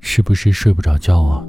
是不是睡不着觉啊？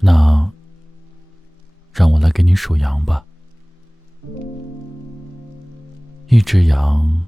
那让我来给你数羊吧。一只羊，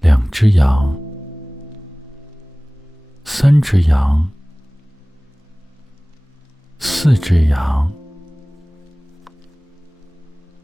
两只羊，三只羊，四只羊，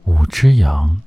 五只羊，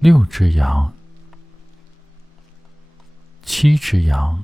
六只羊。七只羊，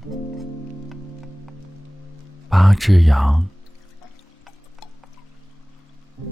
八只羊，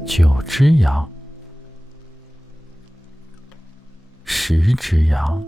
九只羊，十只羊，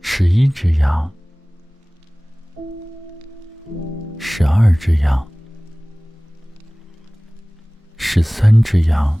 十一只羊，十二只羊，十三只羊，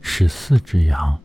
十四只羊。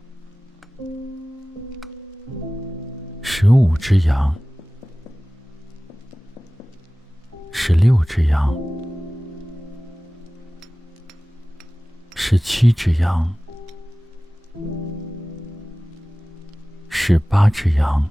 十五只羊，十六只羊，十七只羊，十八只羊，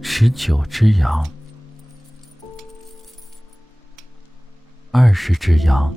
十九只羊，二十只羊，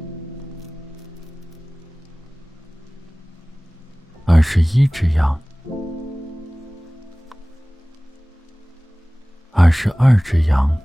二十一只羊。二十二只羊，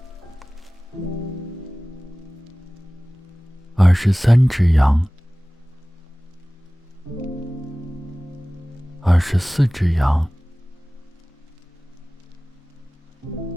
二十三只羊，二十四只羊，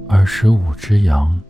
二十五只羊，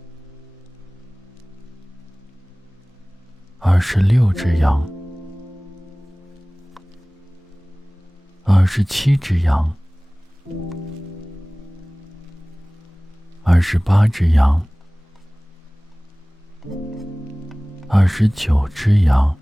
二十六只羊，二十七只羊。二十八只羊，二十九只羊，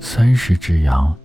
三十只羊，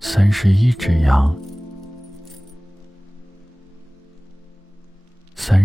三十一只羊，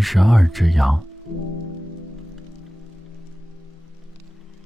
三十二只羊，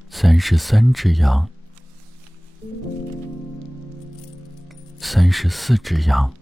三十三只羊。三十四只羊，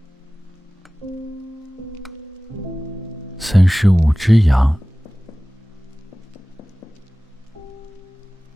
三十五只羊，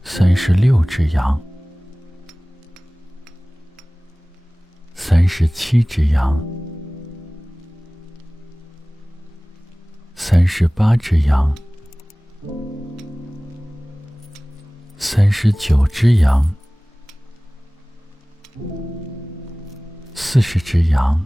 三十六只羊，三十七只羊，三十八只羊，三十九只羊。四十只羊，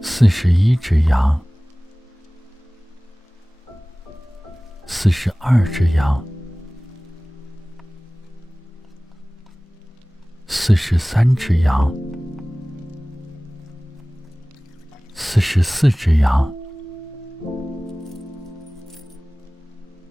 四十一只羊，四十二只羊，四十三只羊，四十四只羊，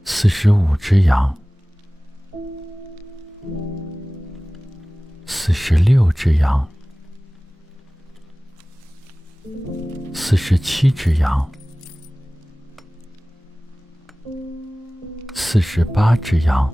四十五只羊。四十六只羊，四十七只羊，四十八只羊，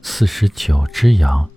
四十九只羊，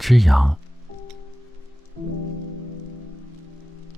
只羊，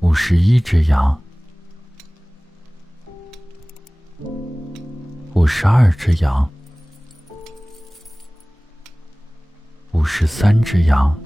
五十一只羊。五十二只羊，五十三只羊，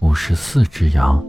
五十四只羊，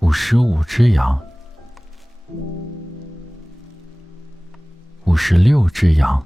五十五只羊，十六只羊，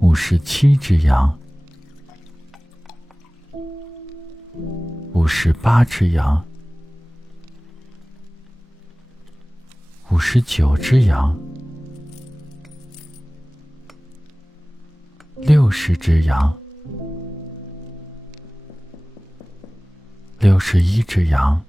五十七只羊。五十八只羊，五十九只羊，六十只羊，六十一只羊，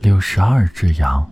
六十二只羊，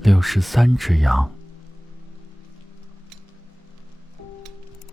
六十三只羊，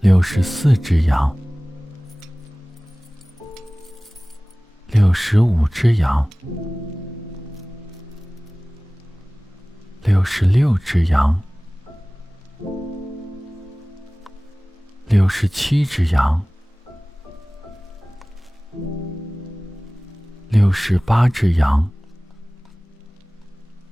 六十四只羊，六十五只羊，六十六只羊。六十七只羊，六十八只羊，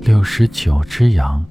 六十九只羊，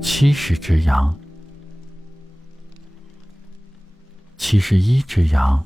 七十只羊，七十一只羊，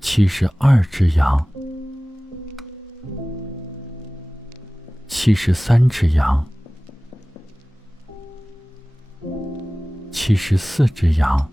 七十二只羊。七十三只羊，七十四只羊，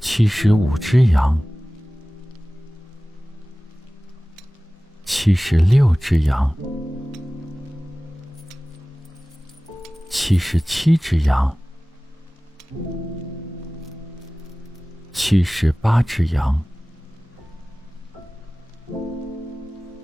七十五只羊，七十六只羊，七十七只羊，七十八只羊。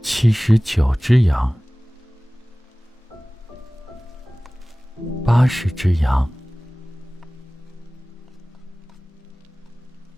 七十九只羊，八十只羊，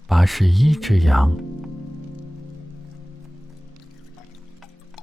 八十一只羊，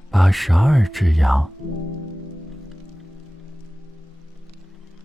八十二只羊，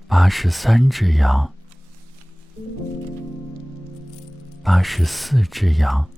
八十三只羊，八十四只羊。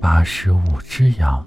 八十五只羊，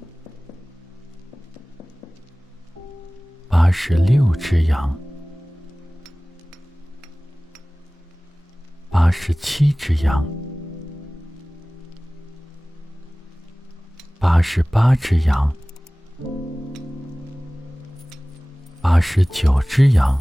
八十六只羊，八十七只羊，八十八只羊，八十九只羊，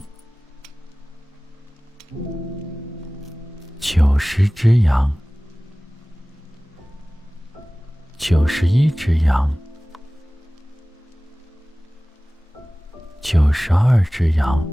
九十只羊。九十一只羊，九十二只羊，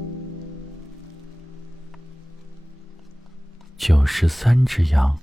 九十三只羊，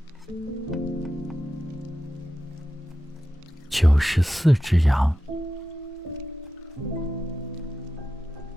九十四只羊，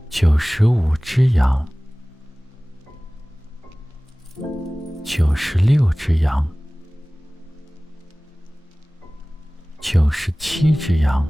九十五只羊，九十六只羊。九十七只羊，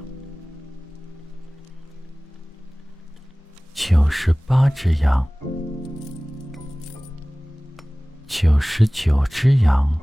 九十八只羊，九十九只羊，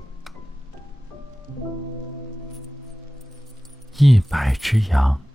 一百只羊。